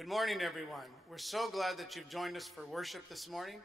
Good morning, everyone. We're so glad that you've joined us for worship this morning.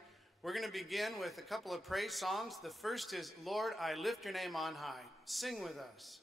We're going to begin with a couple of praise songs. The first is Lord, I Lift Your Name on High. Sing with us.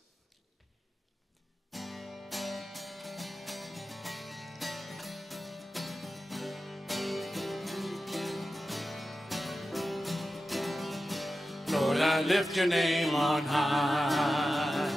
Lord, I lift your name on high.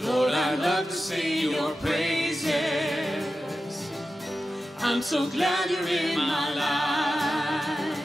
Lord, I love to sing your praises. I'm so glad you're in my life.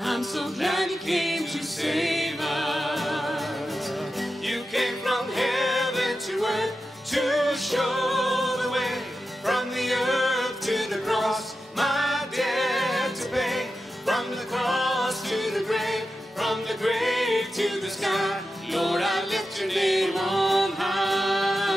I'm so glad you came to save us. You came from heaven to earth to show the way from the earth to the cross. My debt to pay from the cross to the grave, from the grave to the sky. Lord, I lift your name on high.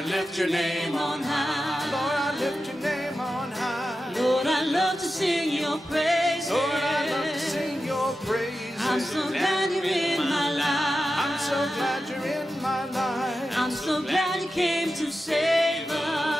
I lift your name on high. Lord, I lift your name on high. Lord, I love to sing your praises. Lord, I love to sing your praises. I'm so glad you're in my life. I'm so glad you're in my life. I'm so glad you came to save us.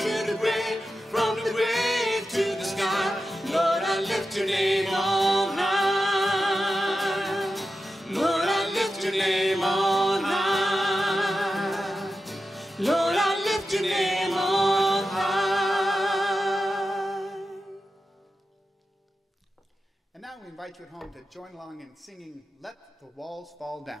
Invite you at home to join along in singing Let the Walls Fall Down.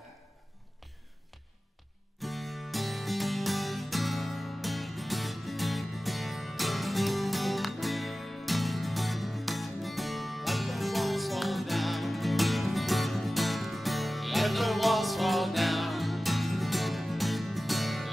Walls fall down.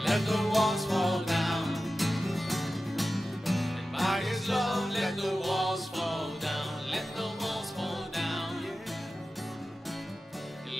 Let the walls fall down. And by his love, let the walls fall down. Let the walls fall down.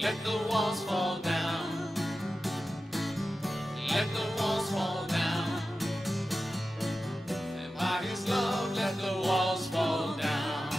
Let the walls fall down. Let the walls fall down. And by his love, let the walls fall down.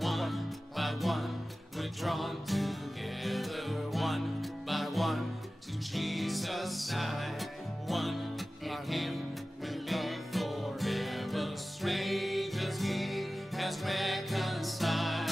One by one, we're drawn together. In him we'll live forever. Strangers he has reconciled.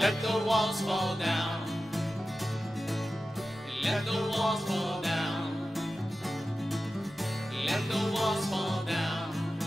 Let the walls fall down. Let the walls fall down. Let the walls fall down.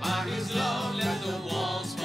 By his love, let the walls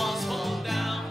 walls fall down.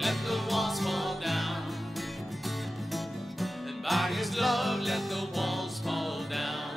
Let the walls fall down. And by his love, let the walls fall down.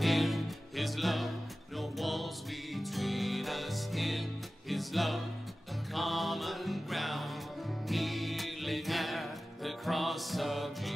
In his love, no walls between us. In his love, a common ground. Healing at the cross of Jesus.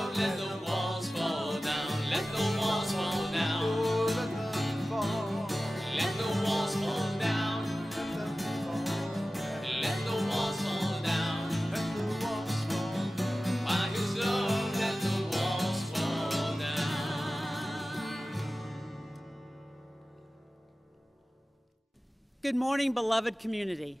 Good morning, beloved community.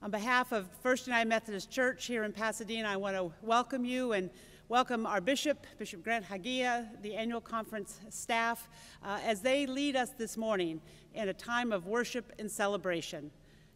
On behalf of First United Methodist Church here in Pasadena, I want to welcome you and welcome our bishop, Bishop Grant Hagiya, the annual conference staff, uh, as they lead us this morning in a time of worship and celebration.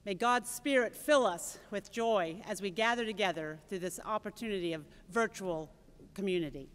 May God's Spirit fill us with joy as we gather together through this opportunity of virtual community.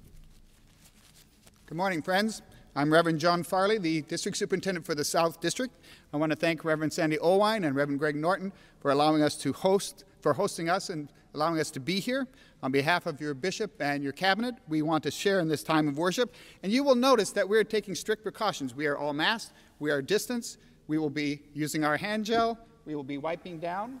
Good morning, friends. I'm Reverend John Farley, the District Superintendent for the South District. I want to thank Reverend Sandy Olewine and Reverend Greg Norton for allowing us to host, for hosting us and allowing us to be here. On behalf of your bishop and your cabinet, we want to share in this time of worship. And you will notice that we're taking strict precautions. We are all masked, we are distanced, we will be using our hand gel, we will be wiping down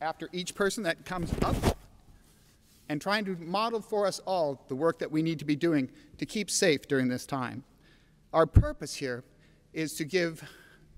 after each person that comes up and trying to model for us all the work that we need to be doing to keep safe during this time. Our purpose here is to give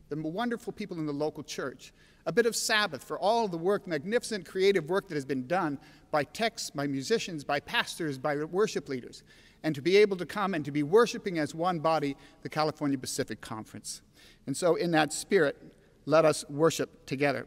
the wonderful people in the local church a bit of Sabbath for all the work, magnificent creative work that has been done by texts, by musicians, by pastors, by worship leaders, and to be able to come and to be worshiping as one body, the California Pacific Conference. And so, in that spirit, let us worship together.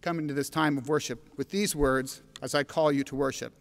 Come into this time of worship with these words as I call you to worship.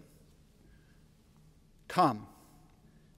Come.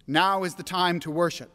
Now is the time to worship.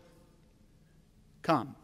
Come.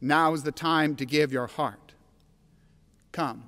Now is the time to give your heart. Come,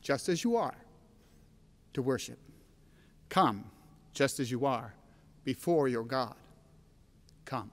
just as you are, to worship. Come, just as you are, before your God. Come.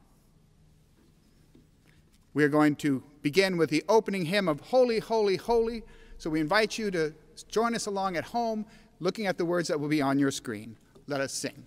We are going to begin with the opening hymn of Holy, Holy, Holy. So we invite you to join us along at home, looking at the words that will be on your screen. Let us sing.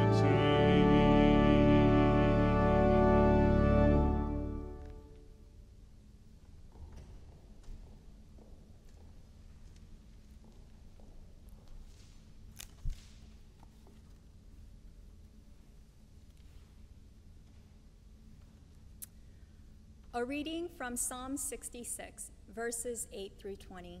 A reading from Psalm 66, verses 8 through 20.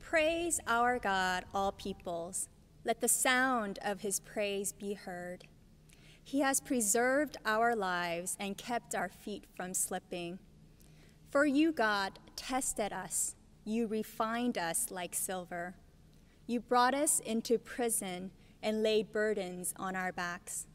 Praise our God, all peoples. Let the sound of his praise be heard. He has preserved our lives and kept our feet from slipping. For you, God, tested us. You refined us like silver. You brought us into prison and laid burdens on our backs.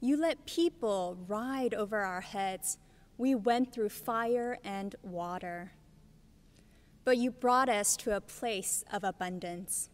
You let people ride over our heads we went through fire and water. But you brought us to a place of abundance.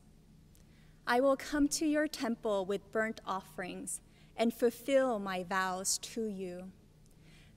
I will come to your temple with burnt offerings and fulfill my vows to you.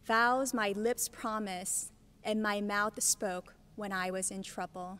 Vows my lips promised and my mouth spoke when I was in trouble.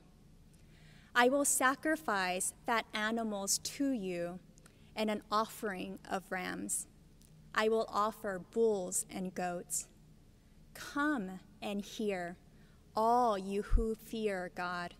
I will sacrifice fat animals to you and an offering of rams. I will offer bulls and goats. Come and hear, all you who fear God.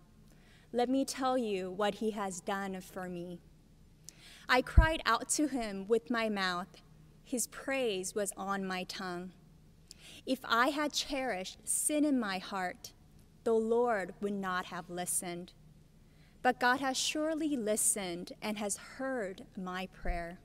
Let me tell you what he has done for me. I cried out to him with my mouth. His praise was on my tongue. If I had cherished sin in my heart, the Lord would not have listened. But God has surely listened and has heard my prayer.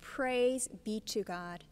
Praise be to God,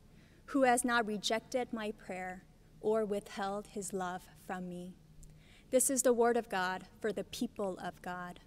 who has not rejected my prayer or withheld his love from me. This is the word of God for the people of God.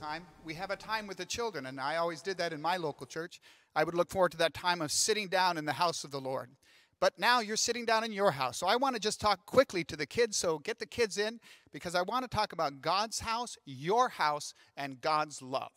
Time. We have a time with the children, and I always did that in my local church. I would look forward to that time of sitting down in the house of the Lord. But now you're sitting down in your house. So I want to just talk quickly to the kids. So get the kids in because I want to talk about God's house, your house, and God's love.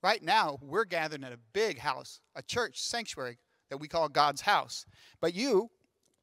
Right now, we're gathered in a big house, a church sanctuary that we call God's house. But you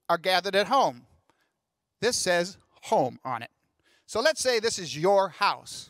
are gathered at home. This says home on it. So let's say this is your house.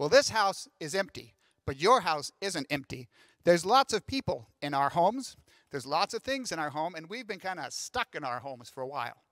Well, this house is empty, but your house isn't empty. There's lots of people in our homes, there's lots of things in our home, and we've been kind of stuck in our homes for a while.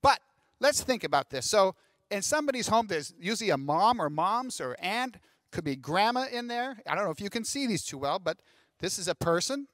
But let's think about this. So, in somebody's home, there's usually a mom or moms or aunt, could be grandma in there. I don't know if you can see these too well, but this is a person.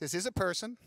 This is a person.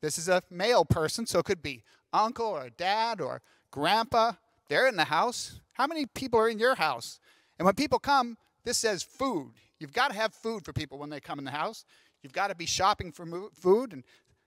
This is a male person, so it could be uncle or dad or grandpa. They're in the house. How many people are in your house? And when people come, this says food. You've got to have food for people when they come in the house. You've got to be shopping for food, and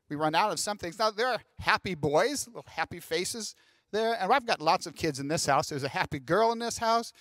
we run out of some things. Now, there are happy boys, little happy faces there. And I've got lots of kids in this house. There's a happy girl in this house.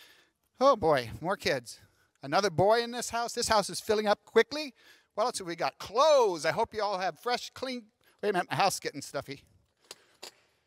Oh boy, more kids. Another boy in this house. This house is filling up quickly. What else have we got? Clothes. I hope you all have fresh, clean. Wait a minute, my house getting stuffy.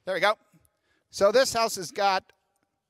There we go. So this house has got.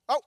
Oh,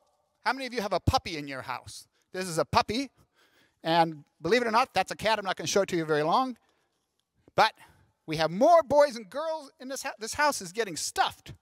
how many of you have a puppy in your house? This is a puppy. And believe it or not, that's a cat. I'm not going to show it to you very long. But we have more boys and girls in this house. This house is getting stuffed.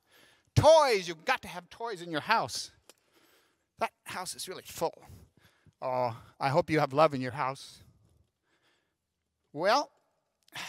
Toys, you've got to have toys in your house. That house is really full. Oh, I hope you have love in your house. Well,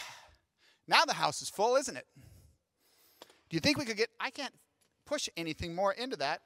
now the house is full, isn't it? Do you think we could get, I can't push anything more into that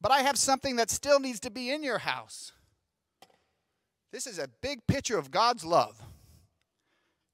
but I have something that still needs to be in your house. This is a big picture of God's love.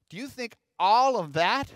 Do you think all of that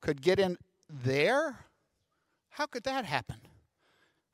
could get in there? How could that happen?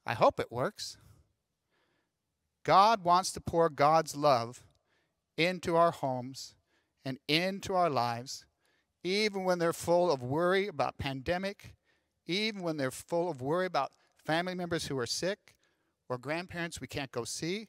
I hope it works. God wants to pour God's love into our homes and into our lives, even when they're full of worry about pandemic, even when they're full of worry about family members who are sick, or grandparents we can't go see.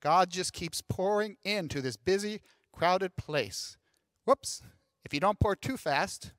God just keeps pouring into this busy, crowded place. Whoops, if you don't pour too fast,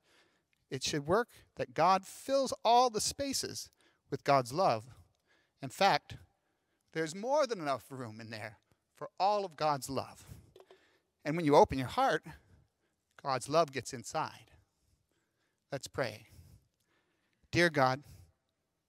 it should work that God fills all the spaces with God's love. In fact, there's more than enough room in there for all of God's love. And when you open your heart, God's love gets inside. Let's pray. Dear God,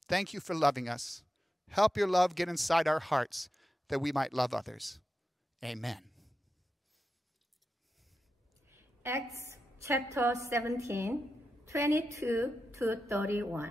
thank you for loving us. Help your love get inside our hearts that we might love others. Amen. Acts chapter 17, 22 to 31.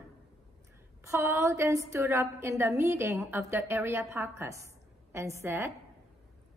Paul then stood up in the meeting of the Areopagus and said,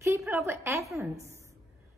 People of Athens,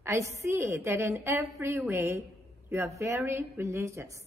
I see that in every way you are very religious.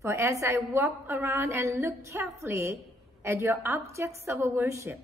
For as I walk around and look carefully at your objects of worship.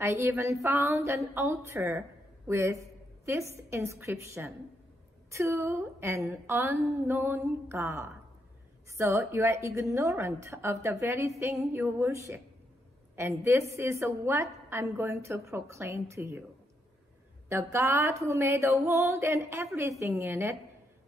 I even found an altar with this inscription, to an unknown God. So you are ignorant of the very thing you worship. And this is what I'm going to proclaim to you. The God who made the world and everything in it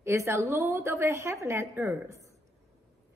is the Lord of heaven and earth.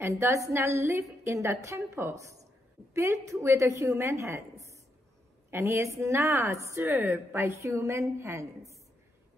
and does not live in the temples built with human hands. And he is not served by human hands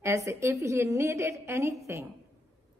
as if he needed anything.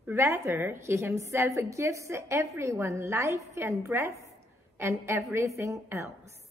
Rather, he himself gives everyone life and breath and everything else.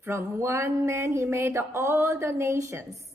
From one man he made all the nations,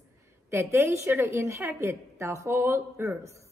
that they should inhabit the whole earth.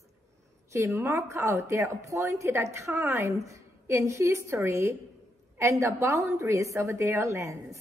He marked out their appointed time in history and the boundaries of their lands.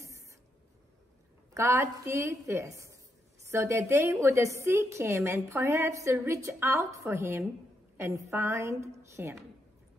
God did this so that they would seek him and perhaps reach out for him and find him,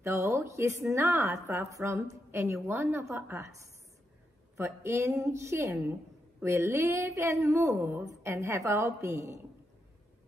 though he's not far from any one of us. For in him we live and move and have our being.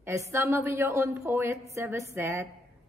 As some of your own poets have said,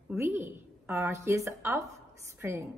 we are his offspring.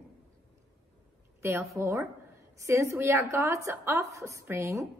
Therefore, since we are God's offspring,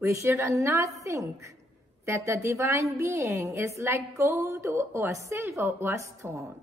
we should not think that the divine being is like gold or silver or stone,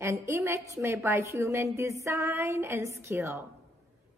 an image made by human design and skill.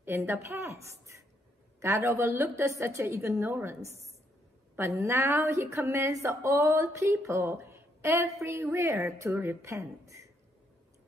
In the past, God overlooked such ignorance, but now he commands all people everywhere to repent.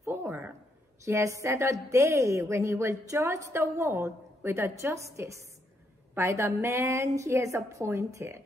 For he has set a day when he will judge the world with a justice by the man he has appointed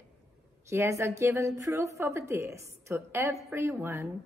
he has given proof of this to everyone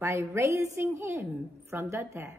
by raising him from the dead.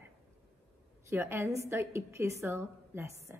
Here ends the epistle lesson.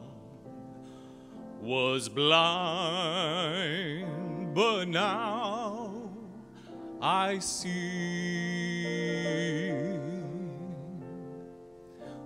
was blind, but now I see.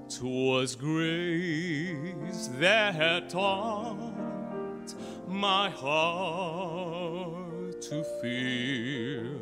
Twas grace that had taught my heart to fear,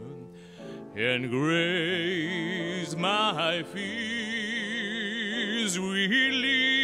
and grace my fears relieved.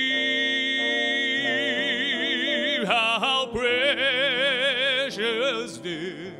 How precious did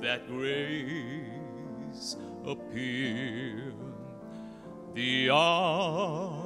that grace appear the hour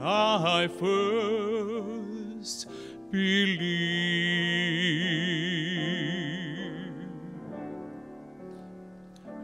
I first believed.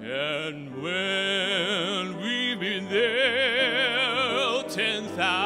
And when we've been there ten thousand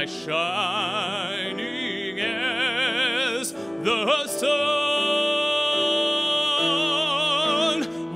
bright shining as the sun,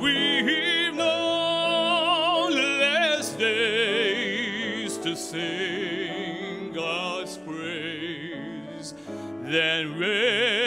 we've no less days to sing God's praise than when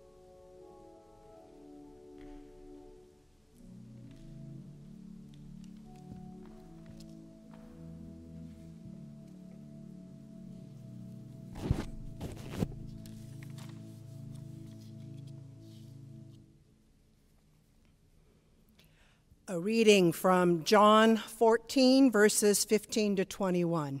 reading from John 14, verses 15 to 21.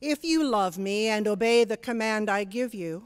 If you love me and obey the command I give you,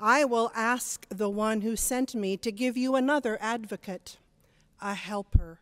I will ask the one who sent me to give you another advocate, a helper,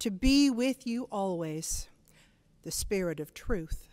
to be with you always, the Spirit of truth,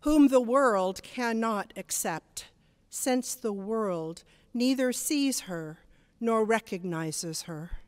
whom the world cannot accept, since the world neither sees her nor recognizes her.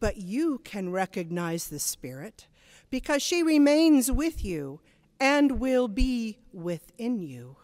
But you can recognize the Spirit because she remains with you and will be within you.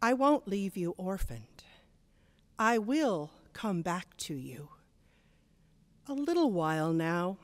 I won't leave you orphaned. I will come back to you. A little while now,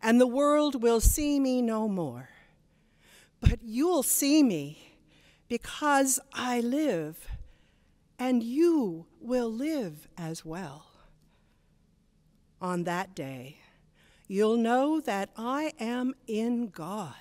and the world will see me no more. But you'll see me because I live, and you will live as well. On that day, you'll know that I am in God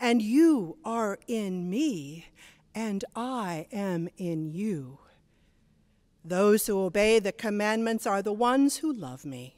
and you are in me, and I am in you. Those who obey the commandments are the ones who love me,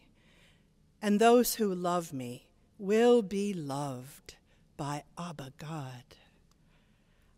and those who love me will be loved by Abba God.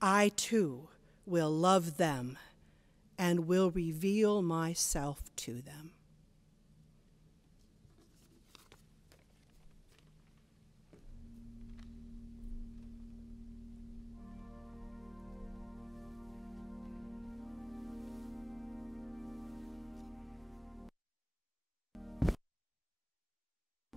I too will love them and will reveal myself to them.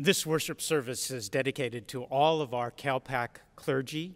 This worship service is dedicated to all of our CalPAC clergy,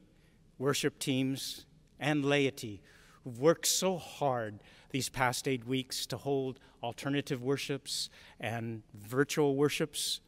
worship teams, and laity who've worked so hard these past eight weeks to hold alternative worships and virtual worships.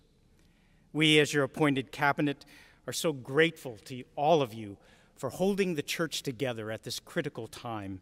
We, as your appointed cabinet, are so grateful to all of you for holding the church together at this critical time.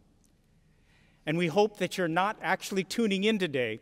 And we hope that you're not actually tuning in today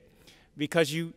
because you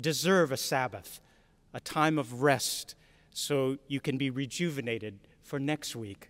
deserve a Sabbath a time of rest so you can be rejuvenated for next week.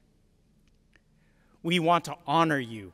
We want to honor you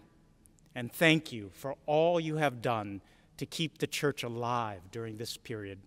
and thank you for all you have done to keep the church alive during this period.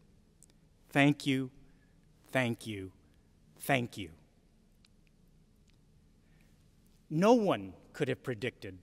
Thank you, thank you, thank you. No one could have predicted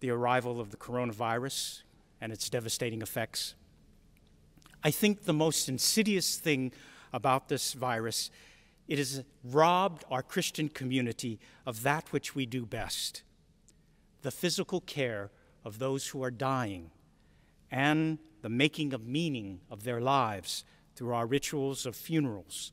the arrival of the coronavirus and its devastating effects. I think the most insidious thing about this virus, it has robbed our Christian community of that which we do best the physical care of those who are dying and the making of meaning of their lives through our rituals of funerals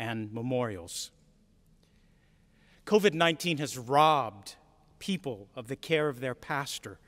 and memorials. COVID 19 has robbed people of the care of their pastor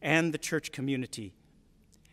and the church community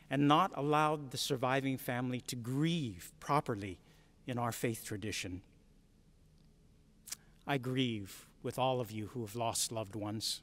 and not allowed the surviving family to grieve properly in our faith tradition. I grieve with all of you who have lost loved ones.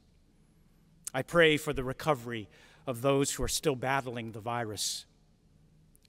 I pray for the recovery of those who are still battling the virus.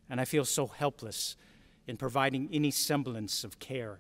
And I feel so helpless in providing any semblance of care.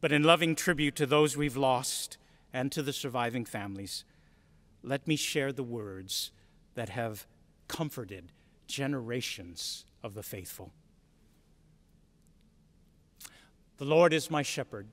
But in loving tribute to those we've lost and to the surviving families, let me share the words that have comforted generations of the faithful. The Lord is my shepherd,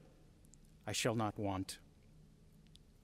I shall not want.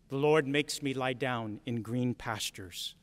The Lord makes me lie down in green pastures.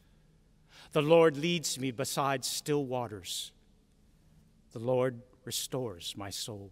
The Lord leads me beside still waters. The Lord restores my soul.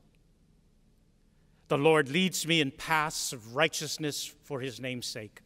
The Lord leads me in paths of righteousness for his name's sake.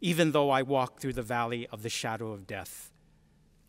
Even though I walk through the valley of the shadow of death,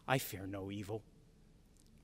I fear no evil,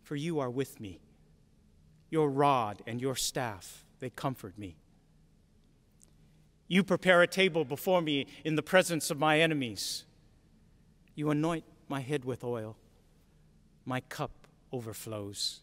for you are with me. Your rod and your staff, they comfort me. You prepare a table before me in the presence of my enemies. You anoint my head with oil. My cup overflows.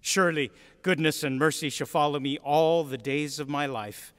Surely goodness and mercy shall follow me all the days of my life,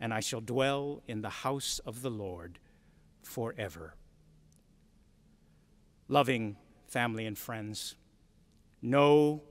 and I shall dwell in the house of the Lord forever. Loving family and friends, know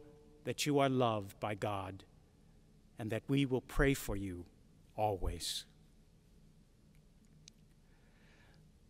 that you are loved by God and that we will pray for you always.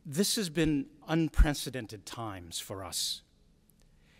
This has been unprecedented times for us.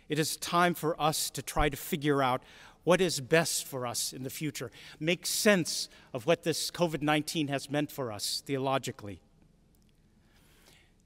It is time for us to try to figure out what is best for us in the future, make sense of what this COVID 19 has meant for us theologically.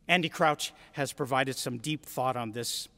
Andy Crouch has provided some deep thought on this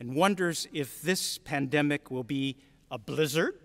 and wonders if this pandemic will be a blizzard,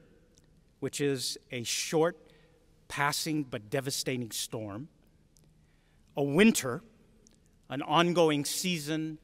which is a short, passing but devastating storm, a winter, an ongoing season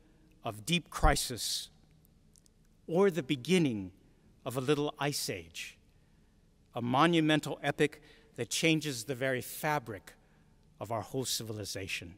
of deep crisis, or the beginning of a little ice age, a monumental epic that changes the very fabric of our whole civilization.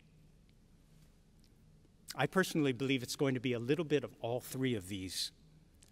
I personally believe it's going to be a little bit of all three of these,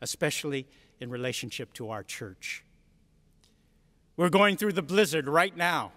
especially in relationship to our church. We're going through the blizzard right now,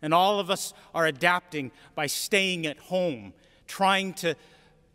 and all of us are adapting by staying at home, trying to,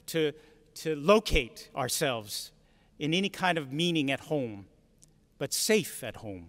to, to locate ourselves in any kind of meaning at home, but safe at home.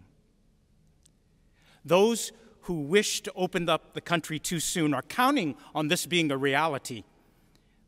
Those who wish to open up the country too soon are counting on this being a reality.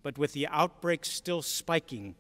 But with the outbreak still spiking,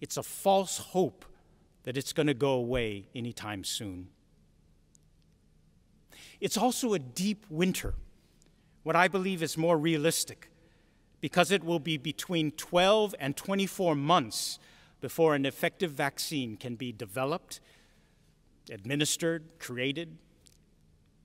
it's a false hope that it's going to go away anytime soon. It's also a deep winter, what I believe is more realistic, because it will be between 12 and 24 months before an effective vaccine can be developed, administered, created.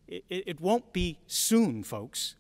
It, it, won't be soon, folks.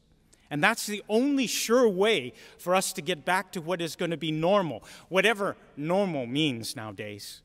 And that's the only sure way for us to get back to what is going to be normal, whatever normal means nowadays.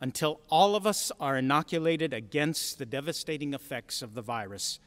Until all of us are inoculated against the devastating effects of the virus,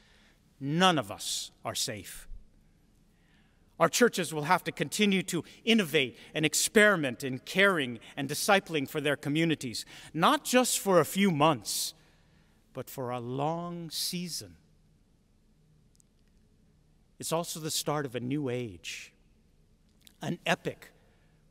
none of us are safe. Our churches will have to continue to innovate and experiment in caring and discipling for their communities, not just for a few months, but for a long season. It's also the start of a new age, an epic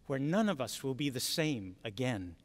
where none of us will be the same again.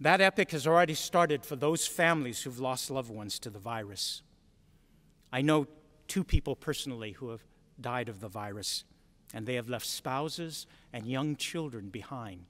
That epic has already started for those families who've lost loved ones to the virus. I know two people personally who have died of the virus, and they have left spouses and young children behind.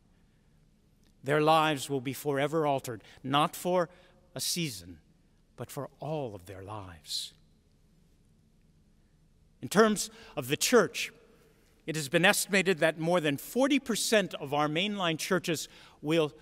Their lives will be forever altered, not for a season, but for all of their lives. In terms of the church, it has been estimated that more than 40% of our mainline churches will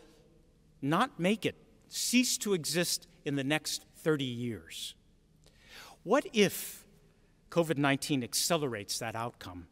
not make it, cease to exist in the next 30 years. What if COVID 19 accelerates that outcome?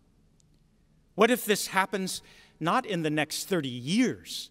What if this happens not in the next 30 years,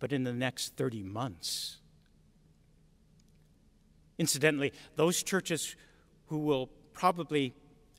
but in the next 30 months? Incidentally, those churches who will probably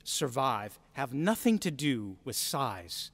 survive have nothing to do with size,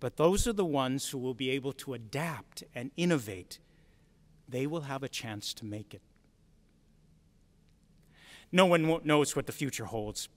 but those are the ones who will be able to adapt and innovate. They will have a chance to make it. No one knows what the future holds,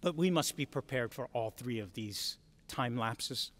but we must be prepared for all three of these time lapses.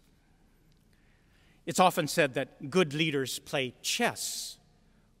It's often said that good leaders play chess,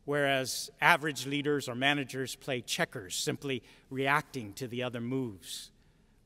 whereas average leaders or managers play checkers, simply reacting to the other moves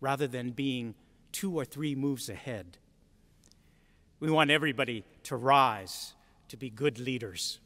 rather than being two or three moves ahead. We want everybody to rise to be good leaders.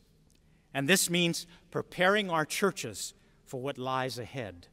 And this means preparing our churches for what lies ahead.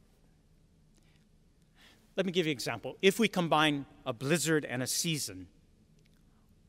Let me give you an example. If we combine a blizzard and a season,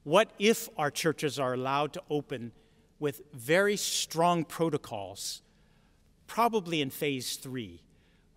what if our churches are allowed to open with very strong protocols, probably in phase three,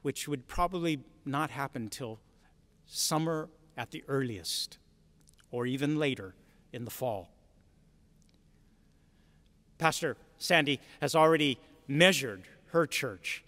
which would probably not happen until summer at the earliest, or even later in the fall? Pastor Sandy has already measured her church,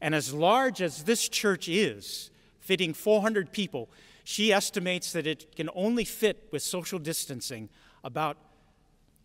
and as large as this church is, fitting 400 people, she estimates that it can only fit with social distancing about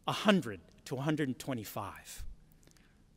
100 to 125.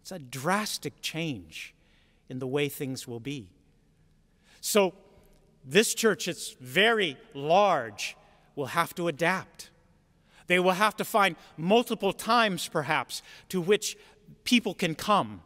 It's a drastic change in the way things will be. So, this church, it's very large, will have to adapt. They will have to find multiple times, perhaps, to which people can come.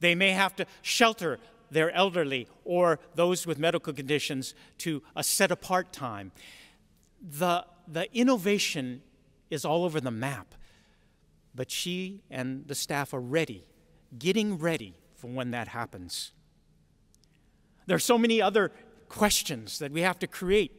They may have to shelter their elderly or those with medical conditions to a set apart time. The, the innovation is all over the map, but she and the staff are ready, getting ready for when that happens. There are so many other questions that we have to create.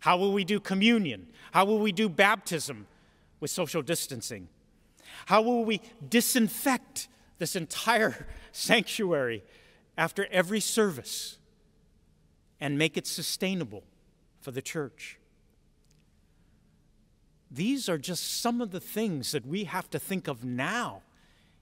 How will we do communion? How will we do baptism with social distancing? How will we disinfect this entire sanctuary after every service and make it sustainable for the church? These are just some of the things that we have to think of now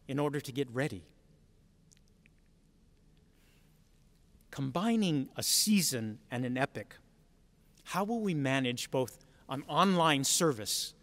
in order to get ready. Combining a season and an epic, how will we manage both an online service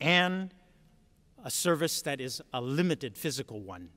and a service that is a limited physical one?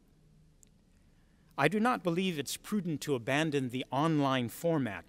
I do not believe it's prudent to abandon the online format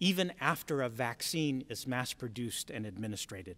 even after a vaccine is mass produced and administered.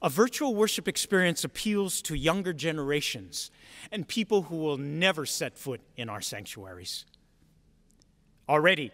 A virtual worship experience appeals to younger generations and people who will never set foot in our sanctuaries. Already,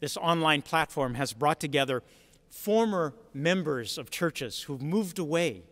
this online platform has brought together former members of churches who've moved away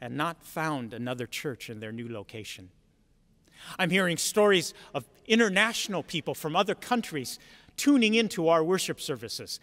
and not found another church in their new location. I'm hearing stories of international people from other countries tuning into our worship services.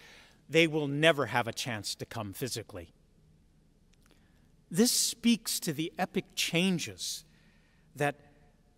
They will never have a chance to come physically. This speaks to the epic changes that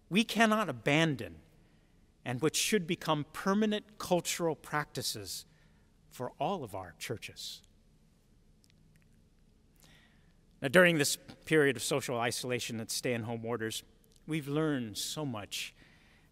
we cannot abandon and which should become permanent cultural practices for all of our churches. Now, during this period of social isolation and stay at home orders, we've learned so much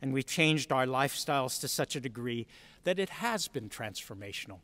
and we've changed our lifestyles to such a degree that it has been transformational.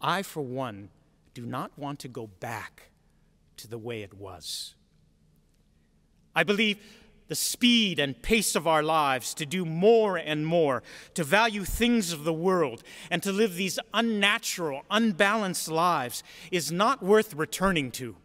I, for one, do not want to go back to the way it was. I believe the speed and pace of our lives to do more and more, to value things of the world, and to live these unnatural, unbalanced lives is not worth returning to.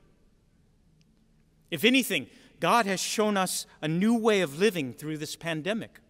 If anything, God has shown us a new way of living through this pandemic.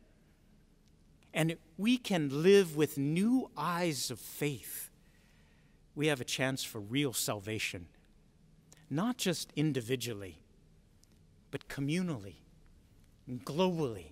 And we can live with new eyes of faith. We have a chance for real salvation not just individually, but communally, globally.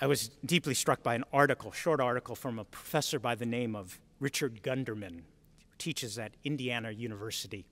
I was deeply struck by an article, short article from a professor by the name of Richard Gunderman, who teaches at Indiana University.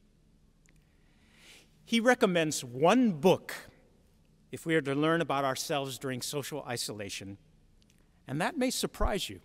He recommends one book if we are to learn about ourselves during social isolation, and that may surprise you.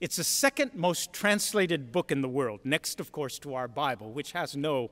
It's the second most translated book in the world, next, of course, to our Bible, which has no,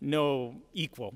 no equal.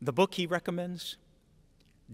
The book he recommends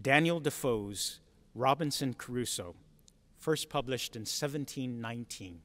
Daniel Defoe's Robinson Crusoe, first published in 1719.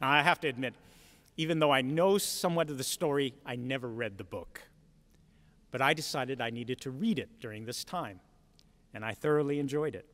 Now, I have to admit, even though I know somewhat of the story, I never read the book. But I decided I needed to read it during this time, and I thoroughly enjoyed it.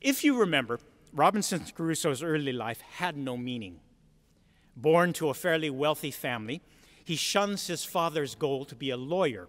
If you remember, Robinson Crusoe's early life had no meaning. Born to a fairly wealthy family, he shuns his father's goal to be a lawyer,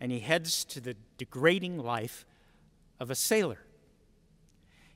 and he heads to the degrading life of a sailor.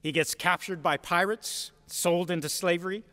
He gets captured by pirates, sold into slavery,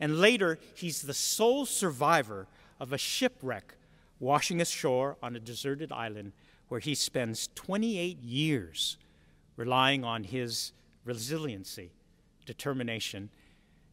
and later he's the sole survivor of a shipwreck washing ashore on a deserted island where he spends 28 years relying on his resiliency, determination,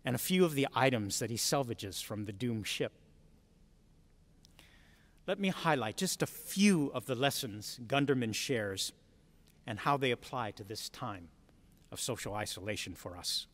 and a few of the items that he salvages from the doomed ship. Let me highlight just a few of the lessons Gunderman shares and how they apply to this time of social isolation for us.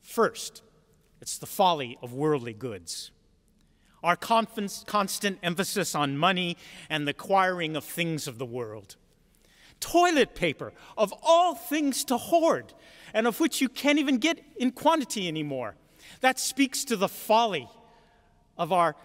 First, it's the folly of worldly goods. Our constant emphasis on money and the acquiring of things of the world toilet paper, of all things to hoard, and of which you can't even get in quantity anymore. That speaks to the folly of our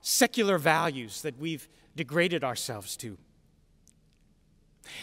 secular values that we've degraded ourselves to.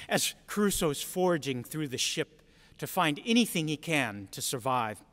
As Crusoe's foraging through the ship to find anything he can to survive,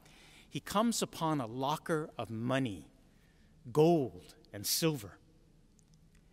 he comes upon a locker of money, gold, and silver.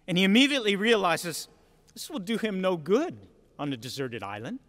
And he immediately realizes this will do him no good on a deserted island.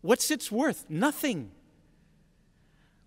What's its worth? Nothing.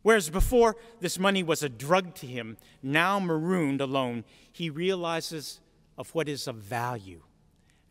Whereas before this money was a drug to him, now marooned alone, he realizes of what is of value,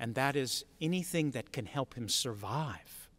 and that is anything that can help him survive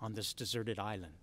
on this deserted island.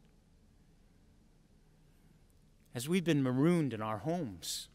As we've been marooned in our homes,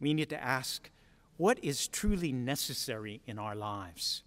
we need to ask what is truly necessary in our lives?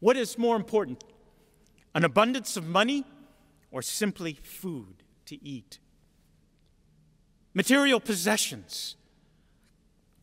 What is more important, an abundance of money or simply food to eat? Material possessions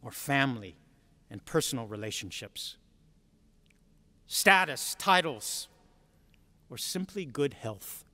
or family and personal relationships? Status, titles, or simply good health?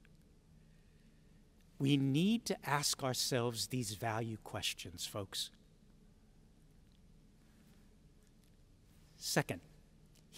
We need to ask ourselves these value questions, folks. Second,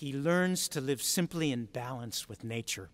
he learns to live simply in balance with nature.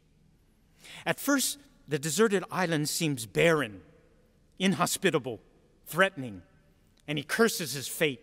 At first, the deserted island seems barren, inhospitable, threatening, and he curses his fate.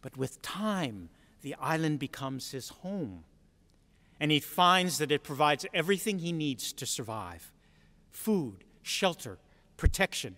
But with time, the island becomes his home, and he finds that it provides everything he needs to survive food, shelter, protection,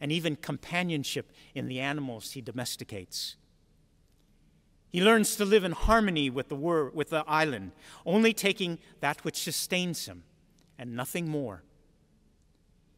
and even companionship in the animals he domesticates. He learns to live in harmony with the, wor- with the island, only taking that which sustains him and nothing more.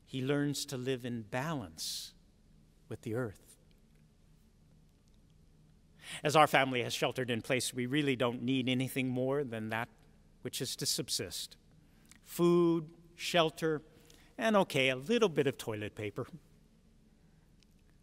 He learns to live in balance with the earth. As our family has sheltered in place, we really don't need anything more than that which is to subsist food, shelter, and okay, a little bit of toilet paper.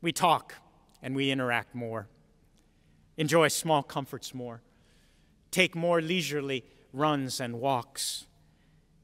We talk and we interact more enjoy small comforts more, take more leisurely runs and walks,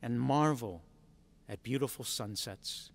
and marvel at beautiful sunsets.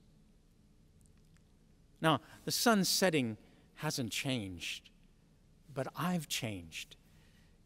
Now, the sun setting hasn't changed, but I've changed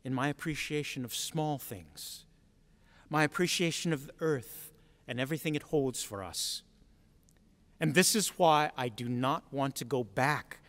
in my appreciation of small things, my appreciation of the earth and everything it holds for us. And this is why I do not want to go back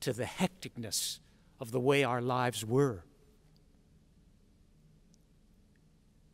to the hecticness of the way our lives were.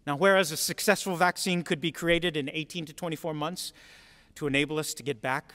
Now, whereas a successful vaccine could be created in 18 to 24 months to enable us to get back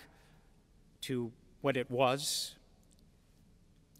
to what it was,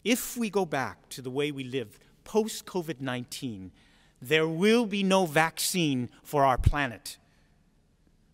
if we go back to the way we lived post COVID 19, there will be no vaccine for our planet.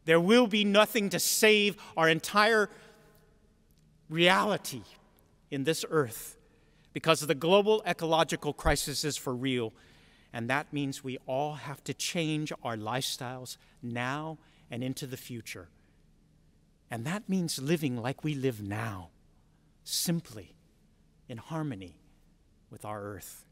There will be nothing to save our entire reality in this earth because the global ecological crisis is for real. And that means we all have to change our lifestyles now and into the future. And that means living like we live now, simply in harmony with our earth.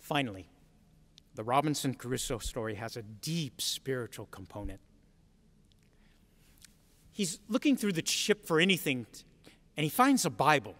Finally, the Robinson Crusoe story has a deep spiritual component. He's looking through the ship for anything and he finds a Bible.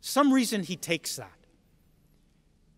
Some reason he takes that,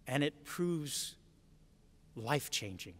and it proves life changing.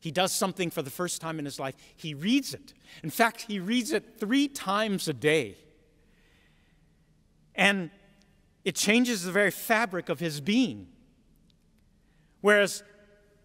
He does something for the first time in his life. He reads it. In fact, he reads it three times a day. And it changes the very fabric of his being. Whereas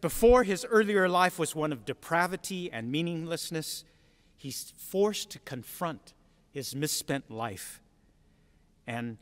before his earlier life was one of depravity and meaninglessness, he's forced to confront his misspent life and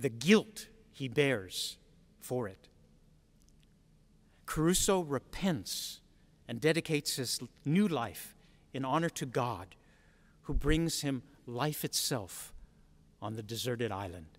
the guilt he bears for it. Crusoe repents and dedicates his new life in honor to God, who brings him life itself on the deserted island.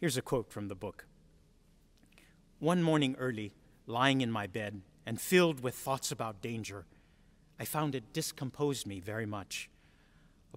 Here's a quote from the book One morning early, lying in my bed and filled with thoughts about danger, I found it discomposed me very much.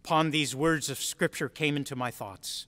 Upon these words of Scripture came into my thoughts.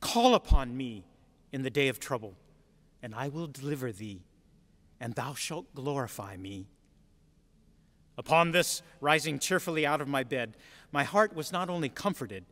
Call upon me in the day of trouble, and I will deliver thee, and thou shalt glorify me. Upon this, rising cheerfully out of my bed, my heart was not only comforted,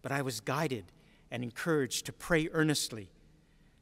but I was guided and encouraged to pray earnestly,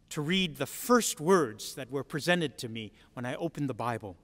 to read the first words that were presented to me when I opened the Bible.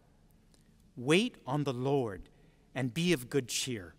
Wait on the Lord and be of good cheer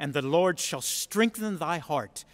and the Lord shall strengthen thy heart.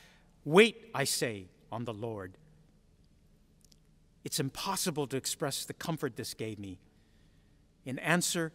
Wait, I say, on the Lord. It's impossible to express the comfort this gave me. In answer,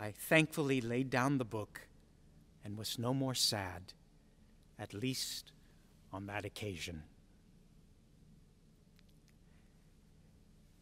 I thankfully laid down the book and was no more sad, at least on that occasion.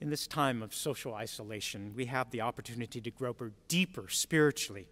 In this time of social isolation, we have the opportunity to grow deeper spiritually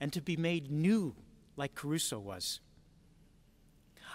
and to be made new like Crusoe was.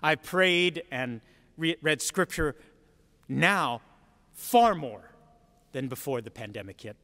I prayed and re- read scripture now far more than before the pandemic hit.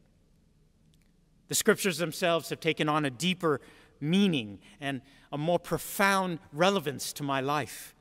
The scriptures themselves have taken on a deeper meaning and a more profound relevance to my life.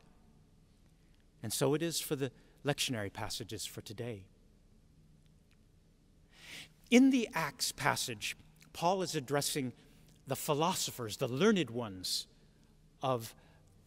And so it is for the lectionary passages for today. In the Acts passage, Paul is addressing the philosophers, the learned ones of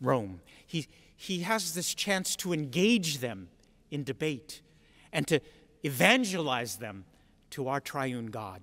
Rome. He, he has this chance to engage them in debate and to evangelize them to our triune God.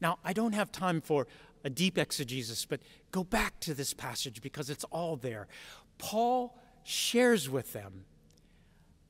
Now, I don't have time for a deep exegesis, but go back to this passage because it's all there. Paul shares with them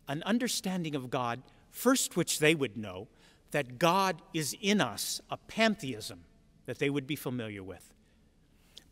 an understanding of God, first, which they would know, that God is in us, a pantheism that they would be familiar with.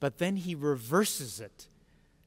But then he reverses it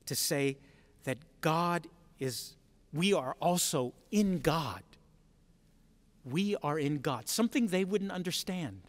to say that God is, we are also in God. We are in God, something they wouldn't understand.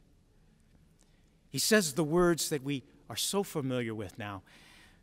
He says the words that we are so familiar with now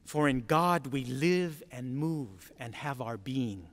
For in God we live and move and have our being.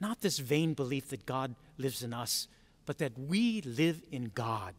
Not this vain belief that God lives in us, but that we live in God.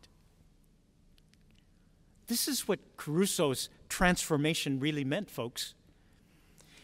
This is what Crusoe's transformation really meant, folks.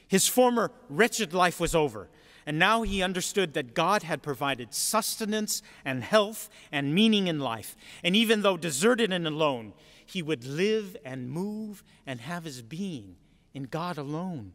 His former wretched life was over, and now he understood that God had provided sustenance and health and meaning in life. And even though deserted and alone, he would live and move and have his being in God alone.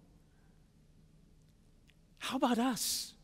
How about us?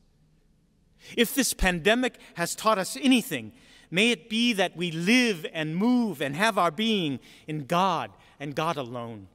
If this pandemic has taught us anything, may it be that we live and move and have our being in God and God alone.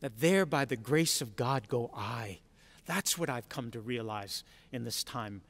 That there, by the grace of God, go I. That's what I've come to realize in this time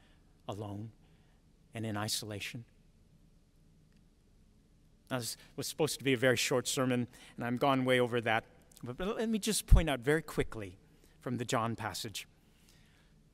alone and in isolation. Now, this was supposed to be a very short sermon, and I'm gone way over that. But let me just point out very quickly from the John passage.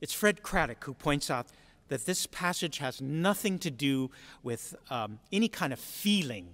It's Fred Craddock who points out that this passage has nothing to do with um, any kind of feeling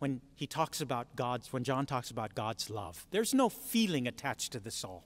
when he talks about God's, when John talks about God's love. There's no feeling attached to this all.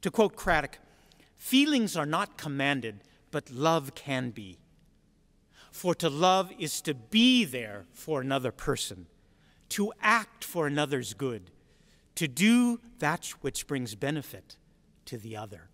To quote Craddock, feelings are not commanded, but love can be. For to love is to be there for another person, to act for another's good, to do that which brings benefit to the other.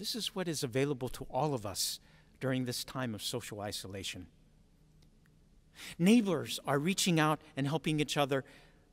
This is what is available to all of us during this time of social isolation. Neighbors are reaching out and helping each other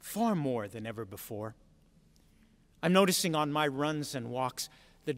far more than ever before. I'm noticing on my runs and walks that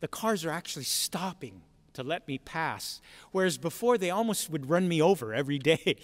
the cars are actually stopping to let me pass, whereas before they almost would run me over every day.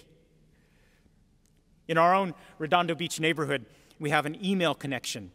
In our own Redondo Beach neighborhood, we have an email connection,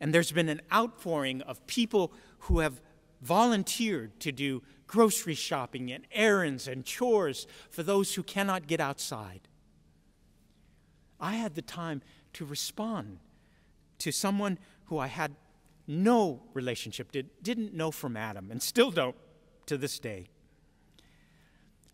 and there's been an outpouring of people who have volunteered to do grocery shopping and errands and chores for those who cannot get outside. I had the time to respond to someone who I had no relationship, did, didn't know from Adam, and still don't to this day.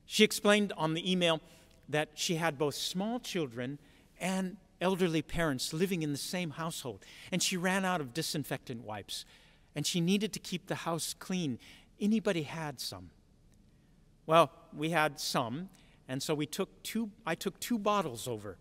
She explained on the email that she had both small children and elderly parents living in the same household, and she ran out of disinfectant wipes, and she needed to keep the house clean. Anybody had some? Well, we had some, and so we took two, I took two bottles over,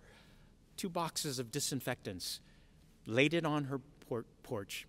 two boxes of disinfectants, laid it on her por- porch,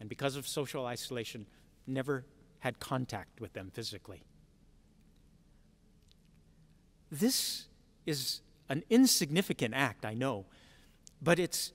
and because of social isolation, never had contact with them physically. This is an insignificant act, I know, but it's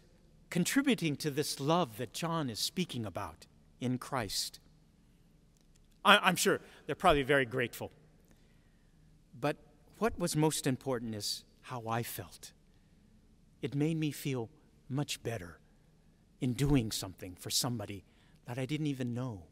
contributing to this love that John is speaking about in Christ. I, am sure they're probably very grateful. But what was most important is how I felt it made me feel much better in doing something for somebody that I didn't even know.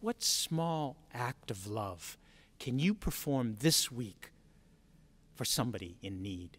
What small act of love can you perform this week for somebody in need?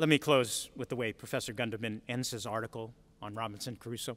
Let me close with the way Professor Gunderman ends his article on Robinson Crusoe.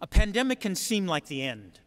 A pandemic can seem like the end,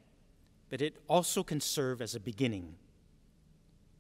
but it also can serve as a beginning.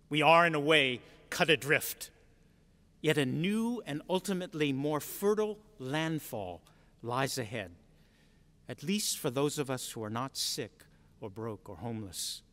We are, in a way, cut adrift, yet a new and ultimately more fertile landfall lies ahead, at least for those of us who are not sick or broke or homeless.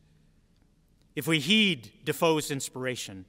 If we heed Defoe's inspiration,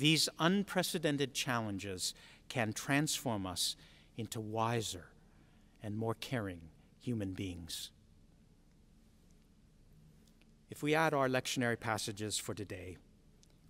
these unprecedented challenges can transform us into wiser and more caring human beings. If we add our lectionary passages for today,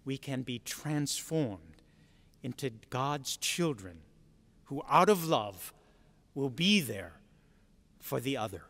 we can be transformed into God's children who, out of love, will be there for the other,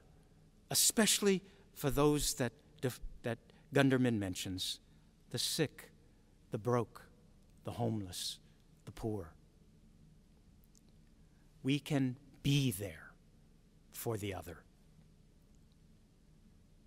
especially for those that, that Gunderman mentions the sick, the broke, the homeless, the poor. We can be there for the other.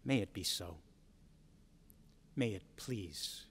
May it be so. May it please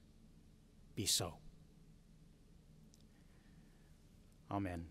be so. Amen.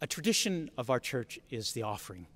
A tradition of our church is the offering.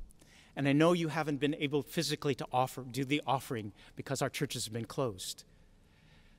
And I know you haven't been able physically to offer, do the offering because our churches have been closed.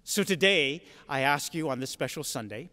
So today, I ask you on this special Sunday,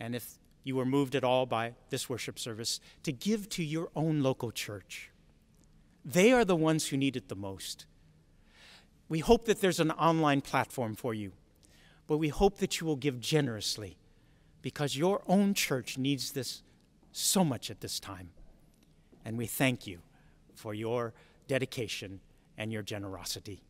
and if you were moved at all by this worship service, to give to your own local church. They are the ones who need it the most. We hope that there's an online platform for you, but we hope that you will give generously because your own church needs this so much at this time. And we thank you for your dedication and your generosity.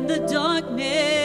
In the darkness,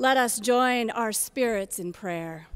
Let us join our spirits in prayer.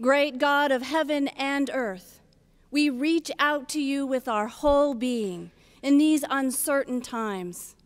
Great God of heaven and earth, we reach out to you with our whole being in these uncertain times.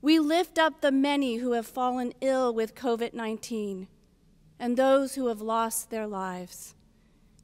We lift up the many who have fallen ill with COVID 19 and those who have lost their lives.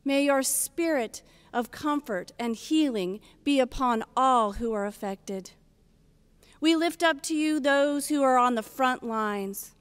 May your spirit of comfort and healing be upon all who are affected. We lift up to you those who are on the front lines,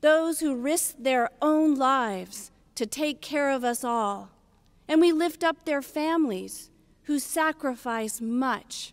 those who risk their own lives to take care of us all. And we lift up their families who sacrifice much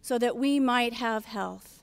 so that we might have health.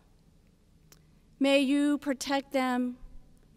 May you protect them,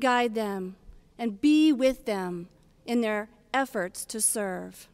guide them, and be with them in their efforts to serve.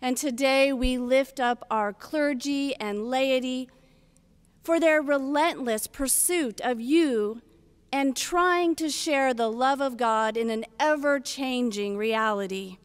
And today we lift up our clergy and laity for their relentless pursuit of you and trying to share the love of God in an ever changing reality.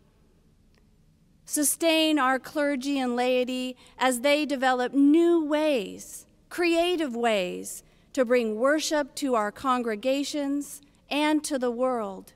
Sustain our clergy and laity as they develop new ways, creative ways, to bring worship to our congregations and to the world.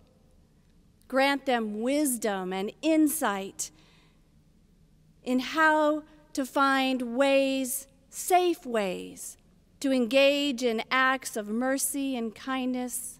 Grant them wisdom and insight in how to find ways, safe ways, to engage in acts of mercy and kindness,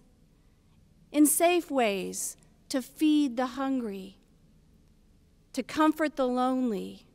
in safe ways to feed the hungry, to comfort the lonely,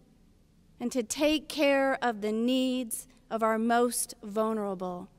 and to take care of the needs of our most vulnerable.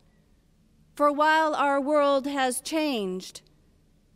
For while our world has changed,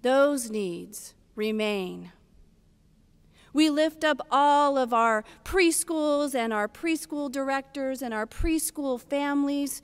those needs remain. We lift up all of our preschools and our preschool directors and our preschool families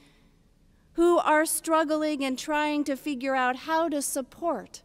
who are struggling and trying to figure out how to support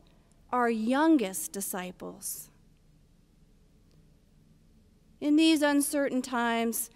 our youngest disciples. In these uncertain times,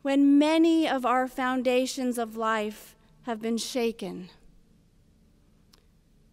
when many of our foundations of life have been shaken,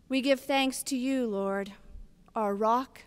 We give thanks to you, Lord, our rock,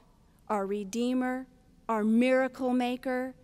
our redeemer, our miracle maker,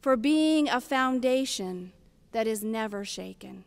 for being a foundation that is never shaken.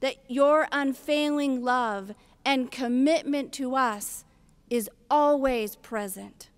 That your unfailing love and commitment to us is always present.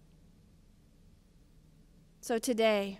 So today,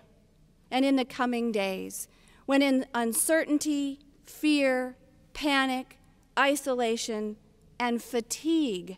and in the coming days, when in uncertainty, fear, panic, isolation, and fatigue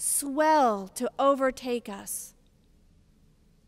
swell to overtake us,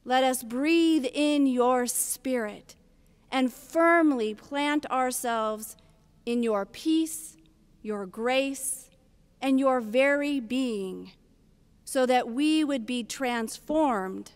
let us breathe in your spirit and firmly plant ourselves in your peace, your grace, and your very being, so that we would be transformed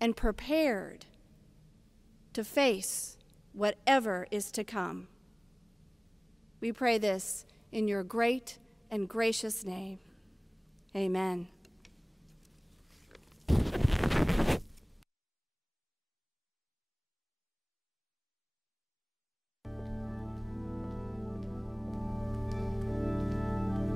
and prepared to face whatever is to come. We pray this in your great and gracious name. Amen.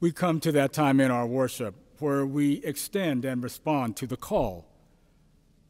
We come to that time in our worship where we extend and respond to the call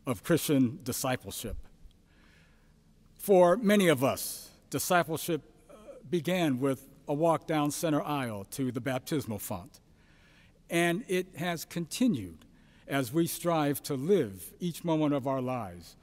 of Christian discipleship. For many of us, discipleship uh, began with a walk down center aisle to the baptismal font. And it has continued as we strive to live each moment of our lives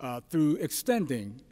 uh, through extending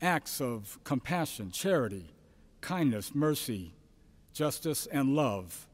acts of compassion, charity, kindness, mercy, justice, and love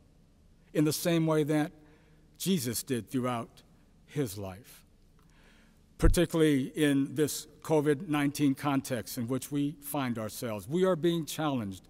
in the same way that Jesus did throughout his life. Particularly in this COVID 19 context in which we find ourselves, we are being challenged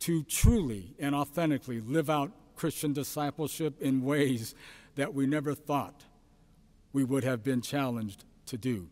to truly and authentically live out Christian discipleship in ways that we never thought we would have been challenged to do.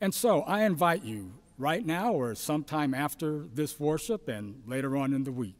And so I invite you right now or sometime after this worship and later on in the week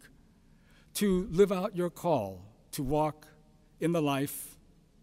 to live out your call to walk in the life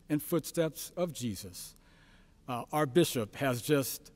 and footsteps of Jesus. Uh, our bishop has just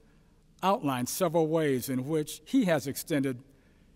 outlined several ways in which he has extended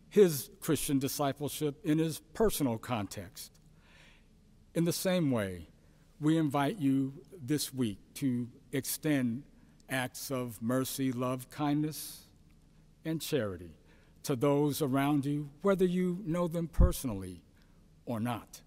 his Christian discipleship in his personal context. In the same way, we invite you this week to extend acts of mercy, love, kindness, and charity to those around you, whether you know them personally or not.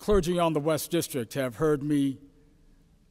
Clergy on the West District have heard me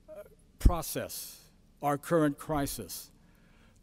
uh, process our current crisis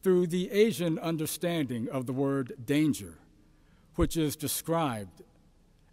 through the Asian understanding of the word danger, which is described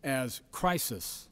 as crisis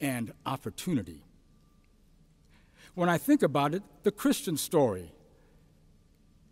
and opportunity. When I think about it, the Christian story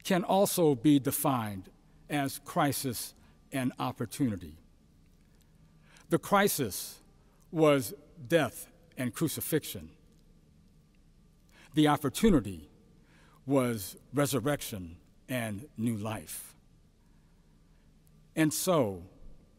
can also be defined as crisis and opportunity. The crisis was death and crucifixion. The opportunity was resurrection and new life. And so,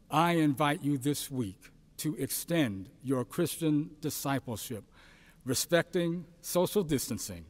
I invite you this week to extend your Christian discipleship, respecting social distancing,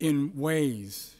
in ways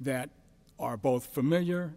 that are both familiar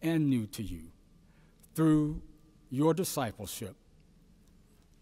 and new to you through your discipleship,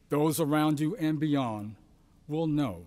those around you and beyond will know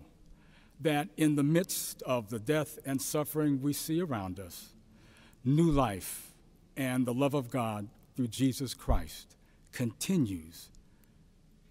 that in the midst of the death and suffering we see around us, new life and the love of God through Jesus Christ continues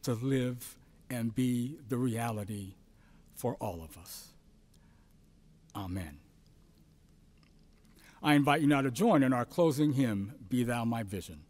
to live and be the reality for all of us. Amen. I invite you now to join in our closing hymn, Be Thou My Vision.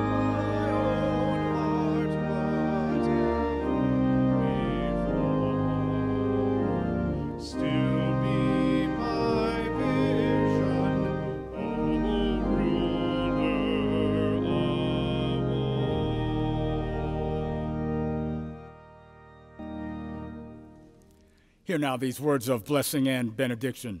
Hear now these words of blessing and benediction.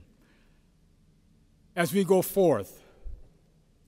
As we go forth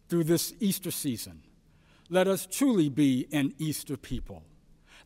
through this Easter season, let us truly be an Easter people,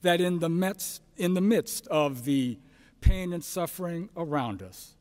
that in the midst, in the midst of the pain and suffering around us,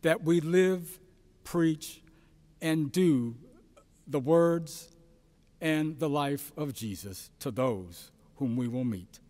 that we live, preach, and do the words and the life of Jesus to those whom we will meet.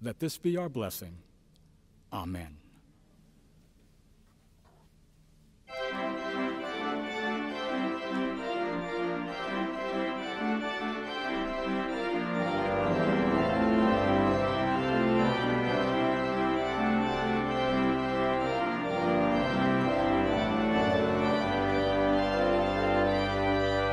Let this be our blessing. Amen. Bye.